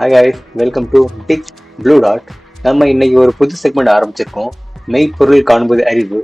Hi guys welcome to tick blue dot நம்ம இன்னைக்கு ஒரு புது செக்மெண்ட் ஆரம்பிச்சிருக்கோம். மெய்ப்பொருள் காண்பது அறிவு.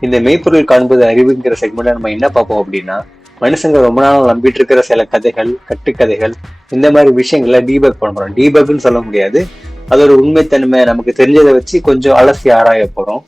இந்த மெய்ப்பொருள் காண்பது அறிவுங்கிற செக்மெண்ட்ல நம்ம என்ன பார்ப்போம் அப்படின்னா மனுஷங்க ரொம்ப நாள் நம்பிட்டு இருக்கிற சில கதைகள் கட்டுக்கதைகள் இந்த மாதிரி விஷயங்களை டீபக் பண்ண போறோம் டீபக்னு சொல்ல முடியாது. அதோட உண்மைத்தன்மை நமக்கு தெரிஞ்சதை வச்சு கொஞ்சம் அலசி ஆராய போறோம்.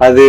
அது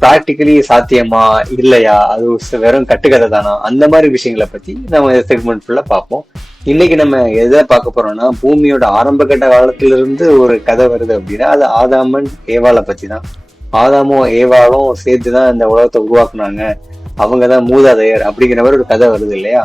ப்ராக்டிக்கலி சாத்தியமா இல்லையா? அது வெறும் கட்டுக்கதை தானா? அந்த மாதிரி விஷயங்களை பத்தி நம்ம செக்மெண்ட் ஃபுல்லா பார்ப்போம். இன்னைக்கு நம்ம எதை பார்க்க போறோம்னா பூமியோட ஆரம்ப கட்ட காலத்துல இருந்து ஒரு கதை வருது அப்படின்னா அது ஆதாமன் ஏவாளை பத்தி தான் ஆதாமும் ஏவாளும் சேர்த்து தான் இந்த உலகத்தை உருவாக்குனாங்க. அவங்க தான் மூதாதையர் அப்படிங்கிற மாதிரி ஒரு கதை வருது இல்லையா?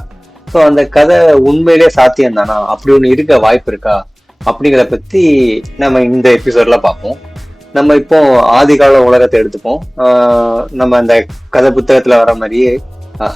ஸோ அந்த கதை உண்மையிலே சாத்தியம் தானா அப்படி ஒன்று இருக்க வாய்ப்பு இருக்கா? அப்படிங்கிறத பத்தி நம்ம இந்த எபிசோட்ல பார்ப்போம். நம்ம இப்போ ஆதிகால உலகத்தை எடுத்துப்போம். நம்ம அந்த கதை புத்தகத்துல வர மாதிரியே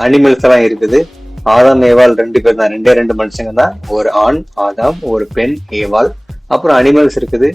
அனிமல்ஸ் எல்லாம் இருக்குது. ஆதாம் ஏவால் ரெண்டு பேர் தான். ரெண்டே ரெண்டு மனுஷங்க தான். ஒரு ஆண் ஆதாம் ஒரு பெண் ஏவால் அப்புறம் அனிமல்ஸ் இருக்குது.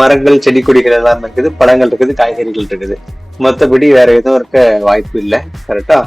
மரங்கள் செடி கொடிகள் எல்லாம் இருக்குது. பழங்கள் இருக்குது காய்கறிகள் இருக்குது. மற்றபடி வேற எதுவும் இருக்க வாய்ப்பு இல்லை. கரெக்டா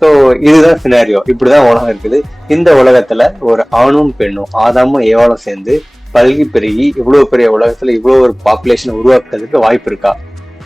ஸோ இதுதான் சினாரியோ இப்படிதான் உலகம் இருக்குது. இந்த உலகத்துல ஒரு ஆணும் பெண்ணும் ஆதாமும் ஏவாலும் சேர்ந்து பல்கி பெருகி இவ்வளவு பெரிய உலகத்துல இவ்வளவு ஒரு பாப்புலேஷன் உருவாக்குறதுக்கு வாய்ப்பு இருக்கா?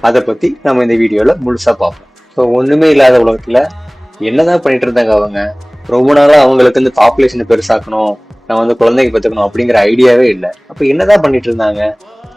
அதை பத்தி நம்ம இந்த வீடியோல முழுசா பார்ப்போம். ஸோ ஒண்ணுமே இல்லாத உலகத்துல என்னதான் பண்ணிட்டு இருந்தாங்க அவங்க? ரொம்ப நாளா அவங்களுக்கு இந்த பாப்புலேஷனை பெருசாக்கணும் நம்ம வந்து குழந்தைங்க பெற்றுக்கணும் அப்படிங்கிற ஐடியாவே இல்லை. அப்ப என்னதான் பண்ணிட்டு இருந்தாங்க?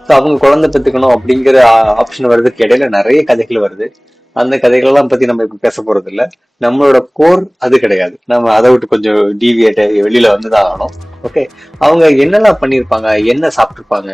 ஸோ அவங்க குழந்தை பெற்றுக்கணும் அப்படிங்கிற ஆப்ஷன் வர்றதுக்கு இடையில நிறைய கதைகள் வருது. அந்த கதைகளெல்லாம் பத்தி நம்ம இப்ப பேச போறது இல்லை நம்மளோட கோர் அது கிடையாது. நம்ம அதை விட்டு கொஞ்சம் டீவியேட் வெளியில வந்துதான் ஆகணும். ஓகே அவங்க என்னெல்லாம் பண்ணியிருப்பாங்க என்ன சாப்பிட்ருப்பாங்க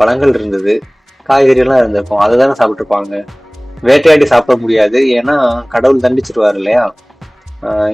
பழங்கள் இருந்தது. காய்கறியெல்லாம் இருந்திருக்கும். அதை தானே சாப்பிட்டுருப்பாங்க. வேட்டையாடி சாப்பிட முடியாது. ஏன்னா கடவுள் தண்டிச்சிருவார் இல்லையா?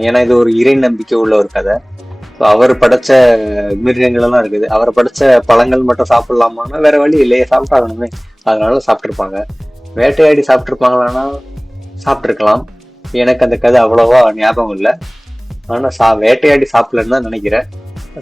ஏன்னா இது ஒரு இறை நம்பிக்கை உள்ள ஒரு கதை. ஸோ அவர் படைச்ச மிருகங்கள்லாம் இருக்குது. அவர் படைச்ச பழங்கள் மட்டும் சாப்பிடலாமான்னா வேற வழி இல்லையே. சாப்பிட்டாகணுமே. அதனால சாப்பிட்ருப்பாங்க வேட்டையாடி சாப்பிட்ருப்பாங்களான்னா சாப்பிட்ருக்கலாம் எனக்கு அந்த கதை அவ்வளோவா ஞாபகம் இல்லை. ஆனால் சா வேட்டையாடி சாப்பிடலன்னு தான் நினைக்கிறேன்.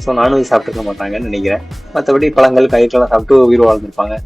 ஸோ நானும் சாப்பிட்டுருக்க மாட்டாங்கன்னு நினைக்கிறேன். மற்றபடி பழங்கள் கயிற்றுலாம் சாப்பிட்டு உயிர் வாழ்ந்துருப்பாங்க.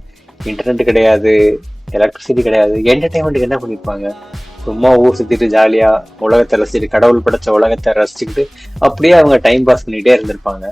இன்டர்நெட் கிடையாது எலக்ட்ரிசிட்டி கிடையாது என்டர்டைன்மெண்ட்டுக்கு என்ன பண்ணியிருப்பாங்க சும்மா ஊர் சுற்றிட்டு ஜாலியாக உலகத்தை ரசிச்சுட்டு கடவுள் படைச்ச உலகத்தை ரசிச்சுக்கிட்டு அப்படியே அவங்க டைம் பாஸ் பண்ணிகிட்டே இருந்திருப்பாங்க.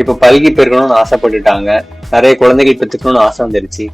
இப்போ பல்கி பெருக்கணும்னு ஆசைப்பட்டுட்டாங்க. நிறைய குழந்தைகள் பெற்றுக்கணும்னு ஆசை வந்துருச்சு.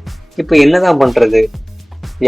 இப்போ என்னதான் பண்ணுறது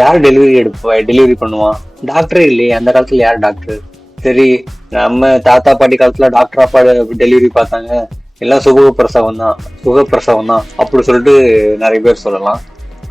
யார் டெலிவரி எடுப்பா டெலிவரி பண்ணுவான் டாக்டரே இல்லையே அந்த காலத்தில் யார் டாக்டர் சரி நம்ம தாத்தா பாட்டி காலத்தில் டாக்டர் அப்பா டெலிவரி பார்த்தாங்க. எல்லாம் சுக பிரசவம் தான் சுக பிரசவம் தான் அப்படி சொல்லிட்டு நிறைய பேர் சொல்லலாம்.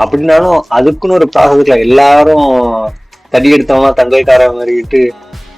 அப்படின்னாலும் அதுக்குன்னு ஒரு ப்ராசஸ் இருக்கலாம் எல்லாரும் தடி எடுத்தவங்க தங்கைக்கார மாதிரிட்டு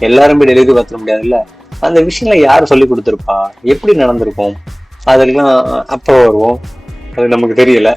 எல்லாரும் போய் டெலிவரி பார்த்துட முடியாதுல்ல? அந்த விஷயங்கள யார் சொல்லி கொடுத்துருப்பா? எப்படி நடந்திருக்கும்? அதெல்லாம் அப்போ வருவோம். அது நமக்கு தெரியல.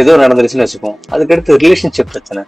ஏதோ நடந்துருச்சுன்னு வச்சுப்போம் அதுக்கடுத்து ரிலேஷன்ஷிப் பிரச்சனை.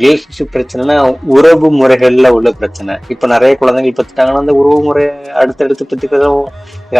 ரிலேஷன்ஷிப் பிரச்சனைனா உறவு முறைகள்ல உள்ள பிரச்சனை. இப்ப நிறைய குழந்தைகள் பத்துட்டாங்கன்னா அந்த உறவு முறை அடுத்தடுத்து பத்துக்கிறதும்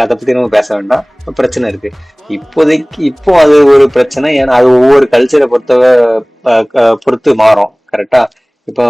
அதை பத்தி நம்ம பேச வேண்டாம். பிரச்சனை இருக்கு. இப்போதைக்கு இப்போ அது ஒரு பிரச்சனை. ஏன்னா அது ஒவ்வொரு கல்ச்சரை பொறுத்த பொறுத்து மாறும். கரெக்டா இப்போ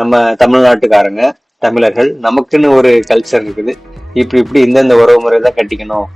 நம்ம தமிழ்நாட்டுக்காரங்க தமிழர்கள் நமக்குன்னு ஒரு கல்ச்சர் இருக்குது. இப்படி இப்படி இந்தந்த உறவு முறை தான் கட்டிக்கணும்.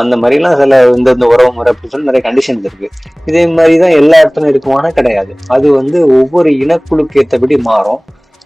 அந்த மாதிரிலாம் சில இந்தந்த உறவு முறை அப்படின்னு சொல்லி நிறைய கண்டிஷன்ஸ் இருக்கு. இதே மாதிரி தான் எல்லா இடத்துலையும் இருக்குமானா கிடையாது. அது வந்து ஒவ்வொரு இனக்குழுக்கு ஏற்றபடி மாறும்.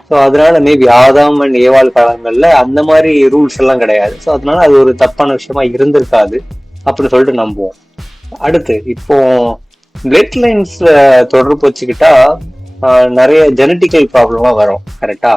ஸோ அதனால மேபி ஆதாம் அண்ட் ஏவாள் காலங்களில் அந்த மாதிரி ரூல்ஸ் எல்லாம் கிடையாது. ஸோ அதனால அது ஒரு தப்பான விஷயமா இருந்திருக்காது அப்படின்னு சொல்லிட்டு நம்புவோம். அடுத்து இப்போ பிளட் லைன்ஸ்ல தொடர்பு வச்சுக்கிட்டா நிறைய ஜெனட்டிக்கல் ப்ராப்ளம்லாம் வரும். கரெக்டா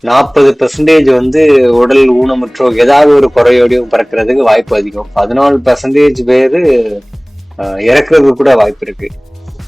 நாற்பது பெர்சன்டேஜ் வந்து உடல் ஊனமுற்றோ ஏதாவது ஒரு குறையோடையும் பிறக்கிறதுக்கு வாய்ப்பு அதிகம். பதினாலு பெர்சன்டேஜ் பேர் இறக்குறதுக்கு கூட வாய்ப்பு இருக்கு.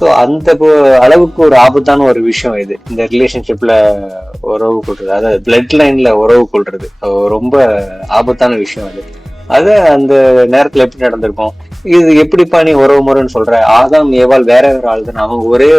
ஸோ அந்த போ- அளவுக்கு ஒரு ஆபத்தான ஒரு விஷயம் இது. இந்த ரிலேஷன்ஷிப்ல உறவு கொள்றது அதாவது பிளட் லைன்ல உறவு கொள்றது. ரொம்ப ஆபத்தான விஷயம் அது. அது அந்த நேரத்துல எப்படி நடந்திருக்கும்? இது எப்படிப்பா நீ உறவு முறைன்னு சொல்ற? ஆதாம் ஏவாள் வேற வேற ஆள் தான் அவங்க ஒரே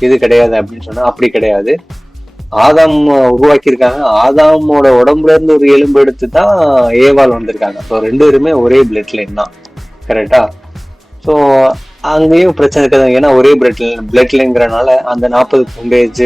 இது கிடையாது அப்படின்னு சொன்னா அப்படி கிடையாது. ஆதாம் உருவாக்கியிருக்காங்க. ஆதாமோட உடம்புல இருந்து ஒரு எலும்பு எடுத்து தான் ஏவால் வந்திருக்காங்க. ஸோ ரெண்டு பேருமே ஒரே பிளட் லைன் தான். கரெக்டா ஸோ அங்கேயும் பிரச்சனை இருக்காது. ஏன்னா ஒரே பிளட் லைன் பிளட் லைன்ங்கிறனால அந்த நாற்பது பர்சன்டேஜ்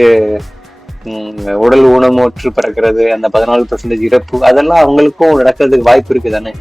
உடல் ஊனமோற்று பிறக்கிறது அந்த பதினாலு பர்சன்டேஜ் இறப்பு அதெல்லாம் அவங்களுக்கும் நடக்கிறதுக்கு வாய்ப்பு இருக்கு தானே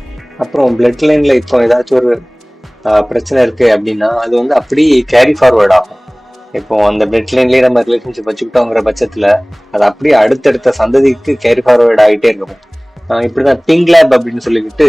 அப்புறம் பிளட் லைன்ல இப்போ ஏதாச்சும் ஒரு பிரச்சனை இருக்கு அப்படின்னா அது வந்து அப்படி கேரி ஃபார்வர்ட் ஆகும். இப்போ அந்த பிளட் நம்ம ரிலேஷன்ஷிப் வச்சுக்கிட்டோங்கிற பட்சத்துல அது அப்படியே அடுத்தடுத்த சந்ததிக்கு கேரி ஃபார்வர்ட் ஆகிட்டே இருக்கும். இப்படிதான் பிங்க் லேப் அப்படின்னு சொல்லிக்கிட்டு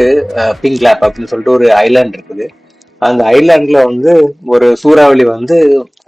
பிங்க் லேப் அப்படின்னு சொல்லிட்டு ஒரு ஐலாண்ட் இருக்குது. அந்த ஐலாண்ட்ல வந்து ஒரு சூறாவளி வந்து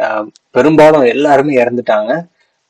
ஆஹ் பெரும்பாலும் எல்லாருமே இறந்துட்டாங்க.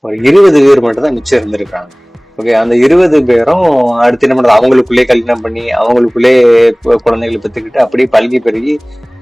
ஒரு இருபது பேர் மட்டும் தான் மிச்சம் இருந்திருக்காங்க. ஓகே அந்த இருபது பேரும் அடுத்து என்ன பண்றது? அவங்களுக்குள்ளே கல்யாணம் பண்ணி அவங்களுக்குள்ளே குழந்தைகளை பெற்றுக்கிட்டு அப்படியே பல்கி பெருகி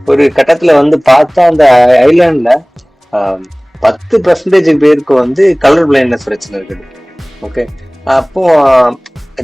ஒரு கட்டத்துல வந்து பார்த்தா அந்த ஐலாண்ட்ல பத்து பர்சன்டேஜ் பேருக்கு வந்து கலர் பிளைண்ட்னஸ் பிரச்சனை இருக்குது. ஓகே அப்போ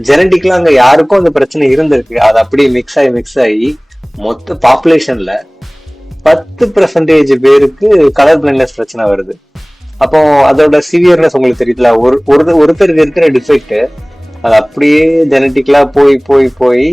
ஜெனட்டிக்லாம் அங்கே யாருக்கும் அந்த பிரச்சனை இருந்திருக்கு. அது அப்படியே மிக்ஸ் ஆகி மிக்ஸ் ஆகி மொத்த பாப்புலேஷன்ல பத்து பர்சன்டேஜ் பேருக்கு கலர் பிளைண்ட்னஸ் பிரச்சனை வருது. அப்போ அதோட சிவியர்னஸ் உங்களுக்கு தெரியல ஒரு ஒரு ஒருத்தருக்கு இருக்கிற டிஃபெக்ட் அது அப்படியே ஜெனட்டிக்கலா போய் போய் போய்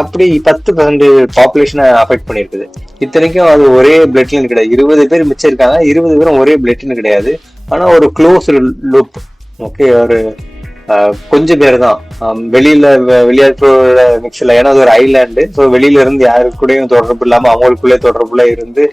அப்படி பத்து பர்சன்டேஜ் பாப்புலேஷனை அஃபெக்ட் பண்ணியிருக்குது. இத்தனைக்கும் அது ஒரே பிளட்லைன் கிடையாது. இருபது பேர் மிச்சம் இருக்காங்க. இருபது பேரும் ஒரே பிளட்லைன் கிடையாது. ஆனா ஒரு க்ளோஸ் லுப் ஓகே ஒரு கொஞ்சம் பேர் தான் வெளியில வெ- வெளியாட்களோட மிக்ஸ்ல ஏன்னா அது ஒரு ஐலாண்டு ஸோ வெளியில இருந்து யாரு கூடயும் தொடர்பு இல்லாம அவங்களுக்குள்ளே தொடர்புல இருந்து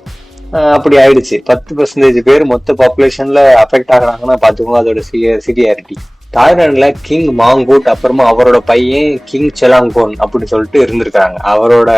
அப்படி ஆயிடுச்சு. பத்து பர்சன்டேஜ் பேர் மொத்த பாப்புலேஷன்ல அஃபெக்ட் ஆகுறாங்கன்னா பாத்துக்கோங்க அதோட சிரியாரிட்டி தாய்லாந்துல கிங் மாங்கூட் அப்புறமா அவரோட பையன் கிங் செலாங்கோன் அப்படின்னு சொல்லிட்டு இருந்திருக்காங்க அவரோட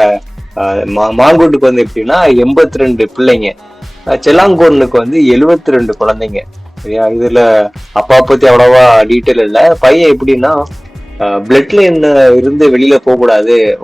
மாங்கோட்டுக்கு வந்து எப்படின்னா எண்பத்தி ரெண்டு பிள்ளைங்க. ஆஹ், செலாங்கோனுக்கு வந்து எழுபத்தி ரெண்டு குழந்தைங்க. சரியா? இதுல அப்பா பத்தி அவ்வளவா டீட்டெயில் இல்லை. பையன் எப்படின்னா பிளட் லைன் இருந்து வெளியில போகக்கூடாது.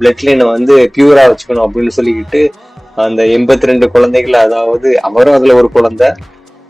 பிளட் லைனை வந்து பியூரா வச்சுக்கணும் அப்படின்னு சொல்லிக்கிட்டு அந்த எண்பத்தி ரெண்டு குழந்தைகள் அதாவது அவரும் அதுல ஒரு குழந்தை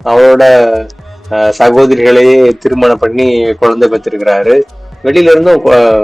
அவரோட சகோதரிகளையே திருமணம் பண்ணி குழந்தை பெற்றிருக்கிறாரு. வெளியில இருந்தும்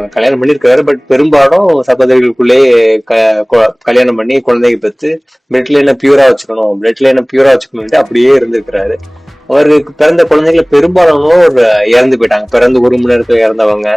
கல்யாணம் பண்ணியிருக்காரு பட் பெரும்பாலும் சகோதரிகளுக்குள்ளேயே க- கல்யாணம் பண்ணி குழந்தைங்க பெற்று பிளட் லைனை பியூரா வச்சுக்கணும் பிளட் லைனை பியூரா வச்சுக்கணும்ட்டு அப்படியே இருந்திருக்கிறாரு. அவருக்கு பிறந்த குழந்தைகளை பெரும்பாலானோர் இறந்து போயிட்டாங்க. பிறந்து ஒரு மணி நேரத்துல இறந்தவங்க.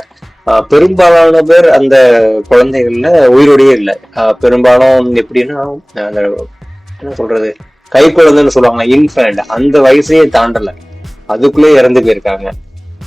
பெரும்பாலான பேர் அந்த குழந்தைகள்ல உயிரோடையே இல்லை. பெரும்பாலும் எப்படின்னா அந்த என்ன சொல்றது கை குழந்தைன்னு சொல்லுவாங்க இன்ஃபண்ட் அந்த வயசையே தாண்டல. அதுக்குள்ளே இறந்து போயிருக்காங்க.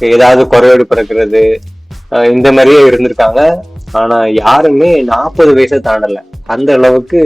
ஏதாவது குறையோடு பிறக்கிறது இந்த மாதிரியே இருந்திருக்காங்க. ஆனா யாருமே நாற்பது வயசை தாண்டல. அந்த அளவுக்கு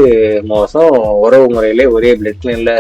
மோசம். உறவு முறையிலே ஒரே பிளட் லைன்ல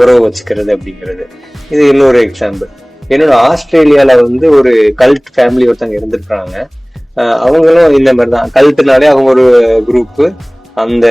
உறவு வச்சுக்கிறது அப்படிங்கிறது. இது இன்னொரு எக்ஸாம்பிள் என்னோட ஆஸ்திரேலியால வந்து ஒரு கல்ட் ஃபேமிலி ஒருத்தவங்க இருந்திருக்கிறாங்க. அவங்களும் இந்த மாதிரி தான். கல்ட்டுனாலே அவங்க ஒரு குரூப்பு அந்த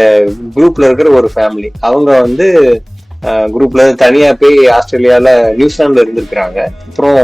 குரூப்ல இருக்கிற ஒரு ஃபேமிலி அவங்க வந்து குரூப்ல தனியா போய் ஆஸ்திரேலியால நியூசிலாந்துல இருந்திருக்கிறாங்க. அப்புறம்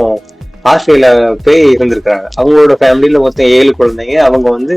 ஆஸ்திரேலியா போய் இருந்திருக்கிறாங்க. அவங்களோட ஃபேமிலியில மொத்தம் ஏழு குழந்தைங்க. அவங்க வந்து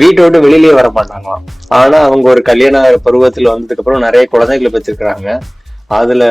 வீட்டை விட்டு வெளியிலேயே வர மாட்டாங்களாம். ஆனா அவங்க ஒரு கல்யாண பருவத்துல வந்ததுக்கு அப்புறம் நிறைய குழந்தைகளை பெற்றிருக்கிறாங்க. அதுல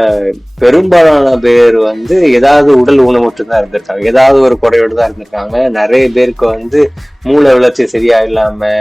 பெரும்பாலான பேர் வந்து ஏதாவது உடல் ஊனமுற்று தான் இருந்திருக்காங்க. ஏதாவது ஒரு குறையோடு தான் இருந்திருக்காங்க. நிறைய பேருக்கு வந்து மூளை வளர்ச்சி சரியா இல்லாம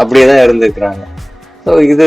அப்படியே தான் இருந்திருக்கிறாங்க. இது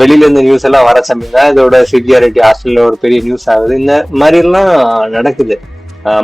வெளியில இருந்து நியூஸ் எல்லாம் வர சமயம் தான் இதோட சிவியாரிட்டி ஹாஸ்டல்ல ஒரு பெரிய நியூஸ் ஆகுது. இந்த மாதிரி எல்லாம் நடக்குது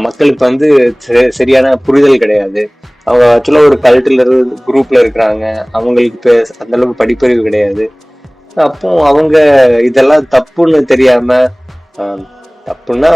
மக்களுக்கு வந்து சரியான புரிதல் கிடையாது. அவங்க ஆக்சுவலா ஒரு கல்ட்டுல குரூப்ல இருக்கிறாங்க. அவங்களுக்கு இப்ப அந்த அளவுக்கு படிப்பறிவு கிடையாது. அப்போ அவங்க இதெல்லாம் தப்புன்னு தெரியாம தப்புன்னா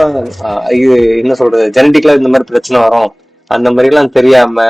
இது என்ன சொல்றது? ஜெனட்டிக்கலா இந்த மாதிரி பிரச்சனை வரும். அந்த மாதிரி எல்லாம் தெரியாம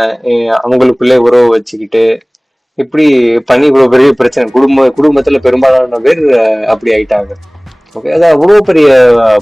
அவங்களுக்குள்ளே உறவு வச்சுக்கிட்டு இப்படி பண்ணி இவ்வளவு பெரிய பிரச்சனை? குடும்ப குடும்பத்துல பெரும்பாலான பேர் அப்படி ஆயிட்டாங்க. ஓகே அது அவ்வளவு பெரிய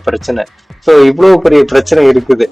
பிரச்சனை. ஸோ இவ்வளவு பெரிய பிரச்சனை இருக்குது.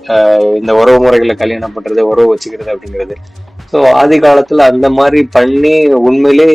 இந்த உறவு முறைகளை கல்யாணம் பண்றது உறவு வச்சுக்கிறது அப்படிங்கிறது. ஸோ ஆதி காலத்துல அந்த மாதிரி பண்ணி உண்மையிலே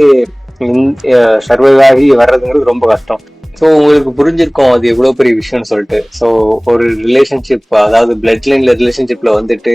சர்வைவ் ஆகி வர்றதுங்கிறது ரொம்ப கஷ்டம். ஸோ உங்களுக்கு புரிஞ்சிருக்கோம் அது எவ்வளோ பெரிய விஷயம்னு சொல்லிட்டு. ஸோ ஒரு ரிலேஷன்ஷிப் அதாவது பிளட் லைன்ல ரிலேஷன்ஷிப்ல வந்துட்டு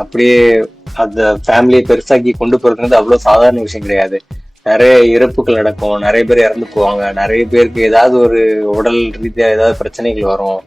அப்படியே அந்த ஃபேமிலியை பெருசாக்கி கொண்டு போறதுங்கிறது அவ்வளோ சாதாரண விஷயம் கிடையாது. நிறைய இறப்புகள் நடக்கும். நிறைய பேர் இறந்து போவாங்க. நிறைய பேருக்கு ஏதாவது ஒரு உடல் ரீதியா ஏதாவது பிரச்சனைகள் வரும்.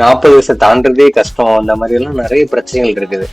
நாற்பது வயசை தாண்டதே கஷ்டம். அந்த மாதிரி எல்லாம் நிறைய பிரச்சனைகள் இருக்குது.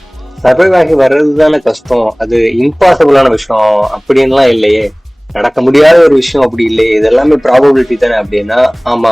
சர்வைவ் ஆகி வர்றது தானே கஷ்டம். அது இம்பாசிபிளான விஷயம். அப்படின்லாம் இல்லையே. நடக்க முடியாத ஒரு விஷயம் அப்படி இல்லையே. இது எல்லாமே ப்ராபபிலிட்டி தானே அப்படின்னா ஆமா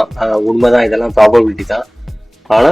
உண்மைதான். இதெல்லாம் ப்ராபபிலிட்டி தான். ஆனா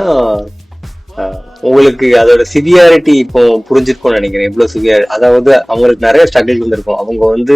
உங்களுக்கு அதோட சிவியாரிட்டி இப்போ புரிஞ்சிருக்கும்னு நினைக்கிறேன். எவ்வளவு சிவியர் அதாவது அவங்களுக்கு நிறைய ஸ்ட்ரகிள் இருந்திருக்கும் அவங்க வந்து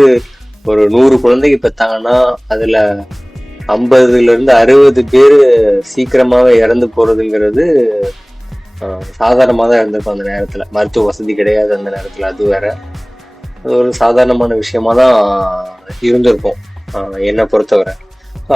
ஒரு நூறு குழந்தைக்கு பெற்றாங்கன்னா அதுல ஐம்பதுல இருந்து அறுபது பேர் சீக்கிரமாவே இறந்து போறதுங்கிறது சாதாரணமாக தான் இருந்திருக்கும் அந்த நேரத்துல. மருத்துவ வசதி கிடையாது அந்த நேரத்துல அது வேற. அது ஒரு சாதாரணமான விஷயமா தான் இருந்திருக்கும் என்னை பொறுத்தவரை.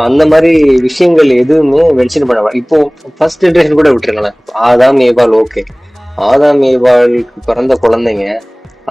அந்த மாதிரி விஷயங்கள் எதுவுமே மென்ஷன் பண்ண இப்போ ஃபர்ஸ்ட் ஜென்ரேஷன் கூட விட்டுருங்களேன். ஆதாம் ஏபால் ஓகே ஆதாம் ஏபாலுக்கு பிறந்த குழந்தைங்க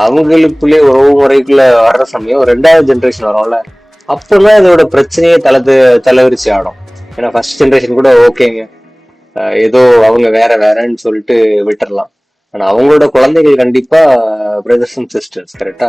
அவங்களுக்குள்ளே உறவு முறைக்குள்ள வர்ற சமயம் ரெண்டாவது ஜென்ரேஷன் வரும்ல. அப்பெல்லாம் இதோட பிரச்சனையே தலை தலைவிரிச்சு ஆடும். ஏன்னா ஃபர்ஸ்ட் ஜென்ரேஷன் கூட ஓகேங்க ஏதோ அவங்க வேற வேறன்னு சொல்லிட்டு விட்டுறலாம். ஆனா அவங்களோட குழந்தைகள் கண்டிப்பா பிரதர்ஸ் அண்ட் சிஸ்டர்ஸ் கரெக்டா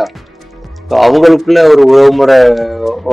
ஸோ அவங்களுக்குள்ள ஒரு உறவுமுறை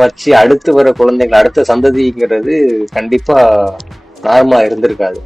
வச்சு அடுத்து வர குழந்தைகள் அடுத்த சந்ததிங்கிறது கண்டிப்பாக நார்மலா இருந்திருக்காது.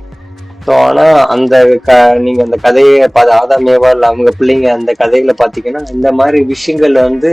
ஸோ ஆனால் அந்த க நீங்கள் அந்த கதையை பார்த்து ஆதாம் ஏவாள் அவங்க பிள்ளைங்க அந்த கதைகளை பார்த்தீங்கன்னா இந்த மாதிரி விஷயங்கள் வந்து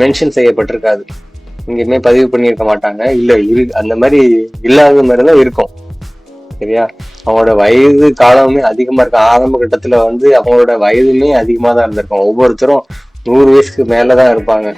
மென்ஷன் செய்யப்பட்டிருக்காது. எங்கேயுமே பதிவு பண்ணியிருக்க மாட்டாங்க. இல்லை இரு அந்த மாதிரி இல்லாத மாதிரி தான் இருக்கும். சரியா? அவங்களோட வயது காலமுமே அதிகமாக இருக்கும். ஆரம்ப கட்டத்தில் வந்து அவங்களோட வயதுமே அதிகமாக தான் இருந்திருக்கும். ஒவ்வொருத்தரும் நூறு வயசுக்கு மேலே தான் இருப்பாங்க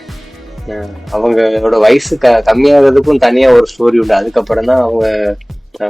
அவங்களோட வயசு க கம்மியாகிறதுக்கும் தனியாக ஒரு ஸ்டோரி உண்டு. அதுக்கப்புறம் தான் அவங்க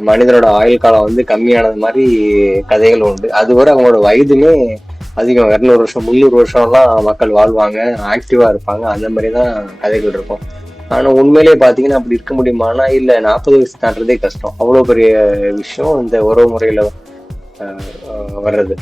மனிதனோட ஆயுள் காலம் வந்து கம்மியானது மாதிரி கதைகள் உண்டு. அதுவரை அவங்களோட வயதுமே அதிகம். இரநூறு வருஷம் முந்நூறு வருஷம்லாம் மக்கள் வாழ்வாங்க ஆக்டிவாக இருப்பாங்க. அந்த மாதிரி தான் கதைகள் இருக்கும். ஆனால் உண்மையிலேயே பார்த்தீங்கன்னா அப்படி இருக்க முடியுமானா இல்லை நாற்பது வயசு தாண்டதே கஷ்டம். அவ்வளோ பெரிய விஷயம் இந்த உறவு முறையில் வர்றது.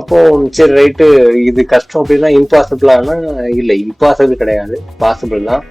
அப்போ சரி ரைட்டு. இது கஷ்டம் அப்படின்னா இம்பாசிபிளானா இல்லை. இம்பாசிபிள் கிடையாது. பாசிபிள் தான்.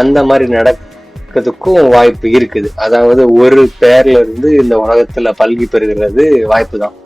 அந்த மாதிரி நடக்கிறதுக்கும் வாய்ப்பு இருக்குது. அதாவது ஒரு பேர்ல இருந்து இந்த உலகத்துல பல்கி பெறுகிறது வாய்ப்பு தான்.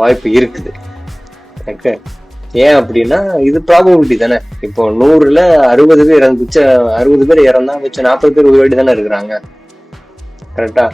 வாய்ப்பு இருக்குது. ஓகே ஏன் அப்படின்னா இது ப்ராபபிலிட்டி தானே. இப்போ நூறுல அறுபது பேர் இறந்து அறுபது பேர் இறந்தா மிச்சம் நாற்பது பேர் உயிரோடு தானே இருக்கிறாங்க. கரெக்டா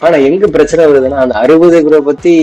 ஆனா எங்க பிரச்சனை வருதுன்னா அந்த அறுபது பேரை பத்தி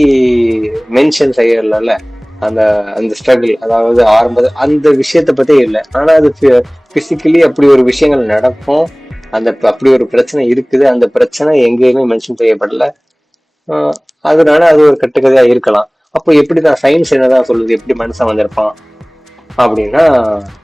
மென்ஷன் செய்யறல அந்த அந்த ஸ்ட்ரகிள் அதாவது ஆரம்ப அந்த விஷயத்த பத்தி இல்லை. ஆனா அது பிசிக்கலி அப்படி ஒரு விஷயங்கள் நடக்கும். அந்த அப்படி ஒரு பிரச்சனை இருக்குது. அந்த பிரச்சனை எங்கேயுமே மென்ஷன் செய்யப்படல. ஆஹ் அதனால அது ஒரு கட்டுக்கதையா இருக்கலாம். அப்போ எப்படி தான் சயின்ஸ் என்னதான் சொல்லுது? எப்படி மனுஷன் வந்திருப்பான்? அப்படின்னா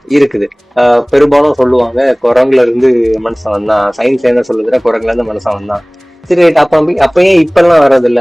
இருக்குது. ஆஹ் பெரும்பாலும் சொல்லுவாங்க குரங்குல இருந்து மனுஷன் வந்தான். சயின்ஸ் என்ன சொல்லுதுன்னா குரங்குல இருந்து மனுஷன் வந்தான். சரி டாப்பாம்பி அப்ப அப்ப ஏன் இப்பெல்லாம் வர்றதில்ல.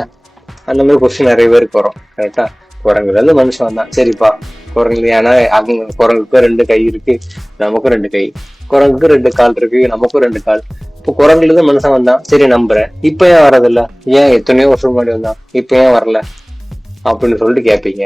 அந்த மாதிரி கொஸ்டின் நிறைய பேருக்கு வரும் கரெக்டா குரங்குல இருந்து மனுஷன் வந்தான். சரிப்பா குரங்கு ஏன்னா அவங்க குரங்குக்கும் ரெண்டு கை இருக்கு நமக்கும் ரெண்டு கை. குரங்குக்கும் ரெண்டு கால் இருக்கு நமக்கும் ரெண்டு கால். இப்போ குரங்குல இருந்து மனுஷன் வந்தான். சரி நம்புறேன். இப்ப ஏன் வரதில்ல ஏன் எத்தனையோ வருஷம் முன்னாடி வந்தான்? இப்ப ஏன் வரல? அப்படின்னு சொல்லிட்டு கேட்பீங்க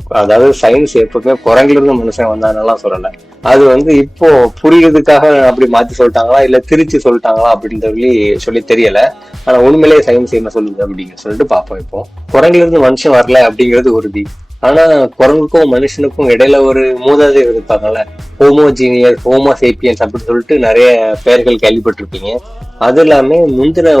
அதாவது சயின்ஸ் எப்பவுமே குரங்குல இருந்து மனுஷன் வந்தாங்கலாம் சொல்லல. அது வந்து இப்போ புரியுறதுக்காக அப்படி மாத்தி சொல்லிட்டாங்களா? இல்ல திருச்சி சொல்லிட்டாங்களா அப்படின்னு சொல்லி சொல்லி தெரியல. ஆனா உண்மையிலேயே சயின்ஸ் என்ன சொல்லுது அப்படின்னு சொல்லிட்டு பார்ப்போம் இப்போ. குரங்குல இருந்து மனுஷன் வரல அப்படிங்கிறது உறுதி ஆனா குரங்குக்கும் மனுஷனுக்கும் இடையில ஒரு மூதாதை இருப்பாங்கல்ல. ஹோமோஜீனியர் ஹோமோ சேப்பியன்ஸ் அப்படின்னு சொல்லிட்டு நிறைய பெயர்கள் கேள்விப்பட்டிருப்பீங்க. அது எல்லாமே முந்தின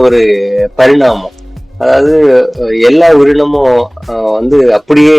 ஒரு பரிணாமம் அதாவது எல்லா உயிரினமும் வந்து அப்படியே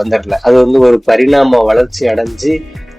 வந்துடல. அது வந்து ஒரு பரிணாம வளர்ச்சி அடைஞ்சு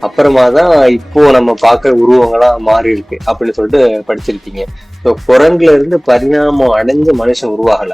அப்புறமா தான் இப்போ நம்ம பார்க்குற உருவங்களா மாறி இருக்கு அப்படின்னு சொல்லிட்டு படிச்சிருக்கீங்க. ஸோ குரங்குல இருந்து பரிணாமம் அடைஞ்சு மனுஷன் உருவாகல.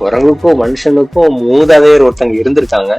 குரங்குக்கும் மனுஷனுக்கும் மூதாதையர் ஒருத்தங்க இருந்திருக்காங்க.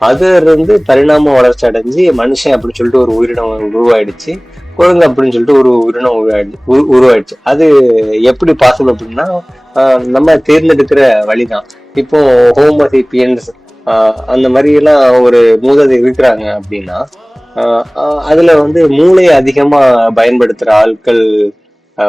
அது இருந்து பரிணாம வளர்ச்சி அடைஞ்சு மனுஷன் அப்படின்னு சொல்லிட்டு ஒரு உயிரினம் உருவாயிடுச்சு குரங்கு அப்படின்னு சொல்லிட்டு ஒரு உயிரினம் உருவாயிடுச்சு உருவாயிடுச்சு. அது எப்படி பாசிபிள் அப்படின்னா நம்ம தேர்ந்தெடுக்கிற வழிதான். இப்போ ஹோமோசேப்பியன்ஸ் அந்த மாதிரி எல்லாம் ஒரு மூதாதை இருக்கிறாங்க அப்படின்னா அதுல வந்து மூளையை அதிகமா பயன்படுத்துற ஆட்கள்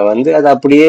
வந்து அது அப்படியே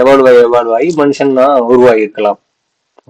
எவால்வ் ஆகி எவால்வ் ஆகி மனுஷன்னா உருவாகி இருக்கலாம்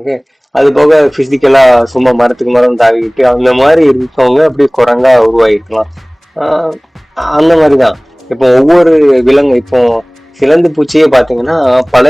ஓகே அது போக பிசிக்கலா சும்மா மரத்துக்கு மரம் தாவிக்கிட்டு அந்த மாதிரி இருக்கவங்க அப்படியே குரங்கா உருவாகிருக்கலாம். அந்த மாதிரி தான் இப்போ ஒவ்வொரு விலங்கு இப்போ சிலந்து பூச்சியே பாத்தீங்கன்னா பல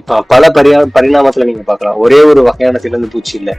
இப்போ பல பரிணா பரிணாமத்துல நீங்க பார்க்கலாம். ஒரே ஒரு வகையான சிலந்து பூச்சி இல்லை.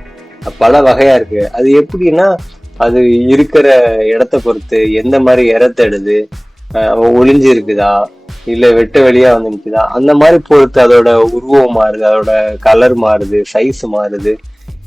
பல வகையா இருக்கு. அது எப்படின்னா அது இருக்கிற இடத்த பொறுத்து எந்த மாதிரி இடத்தெடுது ஒளிஞ்சு இருக்குதா இல்ல வெட்ட வெளியா வந்து நிக்குதா? அந்த மாதிரி பொறுத்து அதோட உருவம் மாறுது அதோட கலர் மாறுது சைஸ் மாறுது.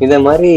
இந்த மாதிரி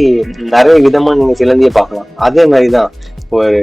நிறைய விதமா நீங்க சிலந்திய பார்க்கலாம். அதே மாதிரிதான் ஒரு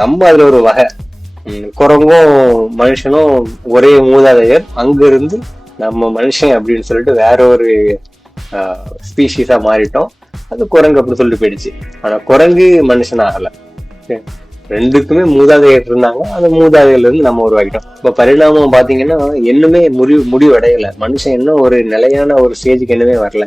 நம்ம அதுல ஒரு வகை. குரங்கும் மனுஷனும் ஒரே மூதாதையர். அங்க இருந்து நம்ம மனுஷன் அப்படின்னு சொல்லிட்டு வேற ஒரு ஸ்பீஷீஸா மாறிட்டோம். அது குரங்கு அப்படின்னு சொல்லிட்டு போயிடுச்சு. ஆனா குரங்கு மனுஷன் ஆகலை. ரெண்டுக்குமே மூதாதையர் இருந்தாங்க. அந்த மூதாதையில இருந்து நம்ம உருவாக்கிட்டோம். இப்ப பரிணாமம் பாத்தீங்கன்னா இன்னுமே முடிவு முடிவு அடையல மனுஷன் இன்னும் ஒரு நிலையான ஒரு ஸ்டேஜுக்கு இன்னுமே வரல.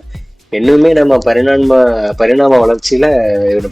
இன்னுமே நம்ம பரிணாம பரிணாம வளர்ச்சியில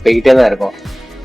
போய்கிட்டே தான் இருக்கோம்.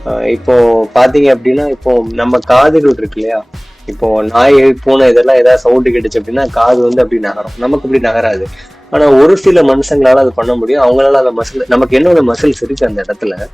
ஆஹ் இப்போ பாத்தீங்க அப்படின்னா இப்போ நம்ம காதுகள் இருக்கு இல்லையா? இப்போ நாய் பூனை இதெல்லாம் ஏதாவது சவுண்டு கேட்டுச்சு அப்படின்னா காது வந்து அப்படி நகரும். நமக்கு அப்படி நகராது. ஆனா ஒரு சில மனுஷங்களால அது பண்ண முடியும். அவங்களால அந்த மசில் நமக்கு என்னோட மசில்ஸ் இருக்கு அந்த இடத்துல.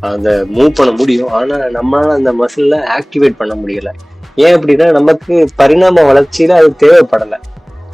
அதை மூவ் பண்ண முடியும். ஆனா நம்மளால அந்த மசில்ல ஆக்டிவேட் பண்ண முடியல. ஏன் அப்படின்னா நமக்கு பரிணாம வளர்ச்சியில அது தேவைப்படலை.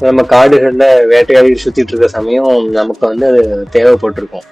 நம்ம காடுகளில் வேட்டையாடி சுத்திட்டு இருக்க சமயம் நமக்கு வந்து அது தேவைப்பட்டிருக்கும்.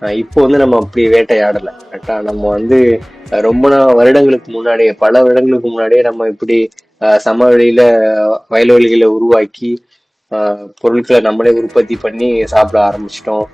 ஆஹ் இப்போ வந்து நம்ம அப்படி வேட்டையாடலை. கரெக்டா நம்ம வந்து ரொம்ப நாள் வருடங்களுக்கு முன்னாடியே பல வருடங்களுக்கு முன்னாடியே நம்ம இப்படி ஆஹ் சமவெளியில வயல்வெளிகளை உருவாக்கி ஆஹ் பொருட்களை நம்மளே உற்பத்தி பண்ணி சாப்பிட ஆரம்பிச்சிட்டோம்.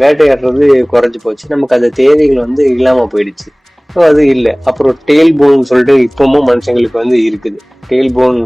வேட்டையாடுறது குறைஞ்சி போச்சு. நமக்கு அந்த தேவைகள் வந்து இல்லாம போயிடுச்சு. ஸோ அது இல்லை. அப்புறம் டெயில் போன் சொல்லிட்டு இப்பவும் மனுஷங்களுக்கு வந்து இருக்குது. டெயில் போன்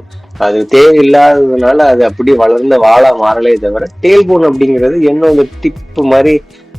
அது தேவையில்லாததுனால அது அப்படியே வளர்ந்த வாழா மாறலே தவிர டெயில் போன் அப்படிங்கிறது என்னோட டிப்பு மாதிரி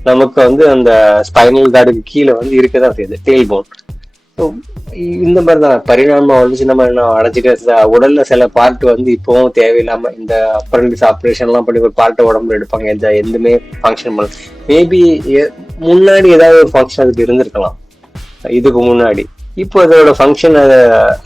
நமக்கு வந்து அந்த ஸ்பைனல் கார்டுக்கு கீழே வந்து இருக்க தான் செய்யுது. டெயில் போன் இந்த மாதிரி தான். பரிணாமம் வந்துச்சு. நம்ம என்ன அடைச்சிட்டு உடல்ல சில பார்ட் வந்து இப்பவும் தேவையில்லாம இந்த அப்ரண்டிஸ் ஆப்ரேஷன் எல்லாம் பண்ணி ஒரு பார்ட்டை உடம்புல எடுப்பாங்க. எந்த எதுவுமே ஃபங்க்ஷன் பண்ண மேபி முன்னாடி ஏதாவது ஒரு ஃபங்க்ஷன் அதுக்கு இருந்திருக்கலாம். இதுக்கு முன்னாடி. இப்போ அதோட ஃபங்க்ஷன்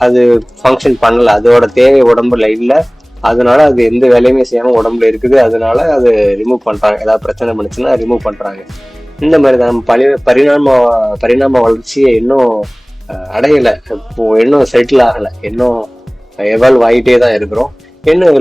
அது ஃபங்க்ஷன் பண்ணல. அதோட தேவை உடம்புல இல்லை. அதனால அது எந்த வேலையுமே செய்யாமல் உடம்புல இருக்குது. அதனால அது ரிமூவ் பண்ணுறாங்க ஏதாவது பிரச்சனை பண்ணுச்சுன்னா ரிமூவ் பண்ணுறாங்க இந்த மாதிரி தான். பரி பரிணாம பரிணாம வளர்ச்சியை இன்னும் அடையலை. இப்போ இன்னும் செட்டில் ஆகலை. இன்னும் எவால்வ் ஆகிட்டே தான் இருக்கிறோம். இன்னும்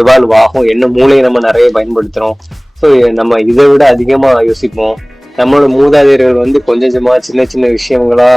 எவால்வ் ஆகும்? என்ன மூளையை நம்ம நிறைய பயன்படுத்துகிறோம் ஸோ நம்ம இதை விட அதிகமாக யோசிப்போம். நம்மளோட மூதாதையர்கள் வந்து கொஞ்சம் கொஞ்சமா சின்ன சின்ன விஷயங்களா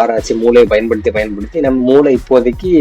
ஆராய்ச்சி மூளையை பயன்படுத்தி பயன்படுத்தி நம்ம மூளை இப்போதைக்கு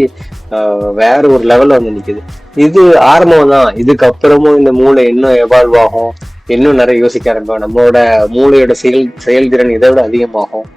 வேற ஒரு லெவலில் வந்து நிற்குது இது ஆரம்பம் தான் இதுக்கப்புறமும் இந்த மூளை இன்னும் எவால்வ் ஆகும். இன்னும் நிறைய யோசிக்க ஆரம்பிக்கும் நம்மளோட மூளையோட செயல் செயல்திறன் இதை விட அதிகமாகும்.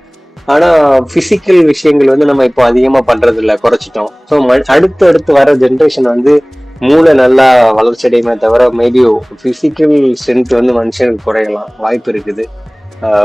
ஆனா பிசிக்கல் விஷயங்கள் வந்து நம்ம இப்போ அதிகமா பண்றது குறைச்சிட்டோம். ஸோ அடுத்து அடுத்து வர ஜென்ரேஷன் வந்து மூளை நல்லா வளர்ச்சி அடையுமே தவிர மேபி பிசிக்கல் ஸ்ட்ரென்த் வந்து மனுஷனுக்கு குறையலாம். வாய்ப்பு இருக்குது.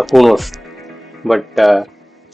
ஹூனோஸ் பட்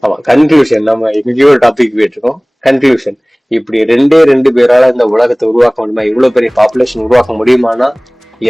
ஆமாம் கன்க்ளூஷன் நம்ம எங்கேயோ ஒரு டாபிக் போயிட்டுருக்கோம். கன்க்ளூஷன் இப்படி ரெண்டே ரெண்டு பேரால இந்த உலகத்தை உருவாக்க முடியுமா? இவ்வளோ பெரிய பாப்புலேஷன் உருவாக்க முடியுமானா?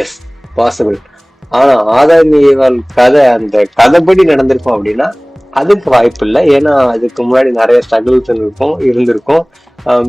எஸ் பாசிபிள் ஆனால் ஆதாமியவால் கதை அந்த கதைப்படி நடந்திருக்கும் அப்படின்னா அதுக்கு வாய்ப்பு இல்லை ஏன்னா அதுக்கு முன்னாடி நிறைய ஸ்ட்ரகிள்ஸ் இருக்கும் இருந்திருக்கும்.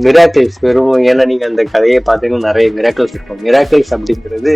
மிராக்கிள்ஸ் வெறும் ஏன்னா நீங்க அந்த கதையை பார்த்தீங்கன்னா நிறைய மிராக்கிள்ஸ் இருக்கும். மிராக்கிள்ஸ் அப்படிங்கிறது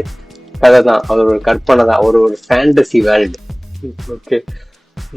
கதை தான். அது ஒரு கற்பனை தான். ஒரு ஒரு ஃபேண்டசி வேர்ல்டு ஓகே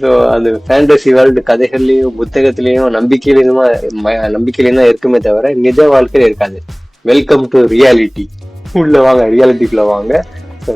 ஸோ அந்த ஃபேண்டசி வேர்ல்டு கதைகள்லையும் புத்தகத்திலையும் நம்பிக்கையிலையும் நம்பிக்கையிலையும் தான் இருக்குமே தவிர நிஜ வாழ்க்கையில இருக்காது. வெல்கம் டு ரியாலிட்டி உள்ள வாங்க ரியாலிட்டிக்குள்ள வாங்க.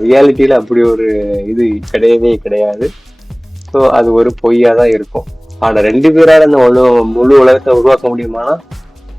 ரியாலிட்டியில அப்படி ஒரு இது கிடையவே கிடையாது. ஸோ அது ஒரு பொய்யா தான் இருக்கும். ஆனா ரெண்டு பேரால அந்த முழு முழு உலகத்தை உருவாக்க முடியுமானா?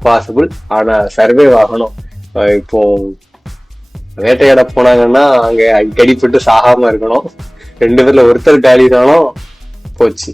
பாசிபிள் ஆனா சர்வே ஆகணும். இப்போ வேட்டையாட போனாங்கன்னா அங்க அடிப்பட்டு சாகாம இருக்கணும். ரெண்டு பேர்ல ஒருத்தர் காலினாலும் போச்சு.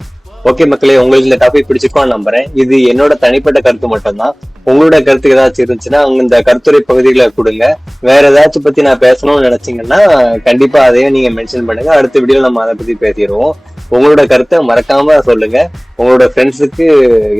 ஓகே மக்களே உங்களுக்கு இந்த டாபிக் பிடிச்சிருக்கோம்னு நம்புறேன். இது என்னோட தனிப்பட்ட கருத்து மட்டும்தான். உங்களோட கருத்து ஏதாச்சும் இருந்துச்சுன்னா இந்த கருத்துரை பகுதிகளை கொடுங்க. வேற ஏதாச்சும் பத்தி நான் பேசணும்னு நினைச்சீங்கன்னா கண்டிப்பா அதையும் நீங்க மென்ஷன் பண்ணுங்க. அடுத்த வீடியோ நம்ம அதை பத்தி பேசிடுவோம். உங்களோட கருத்தை மறக்காம சொல்லுங்க. உங்களோட ஃப்ரெண்ட்ஸுக்கு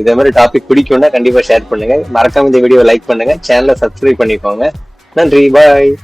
இதே மாதிரி டாபிக் பிடிக்கும்னா கண்டிப்பா ஷேர் பண்ணுங்க. மறக்காம இந்த வீடியோ லைக் பண்ணுங்க. சேனலை சப்ஸ்கிரைப் பண்ணிக்கோங்க. நன்றி பாய்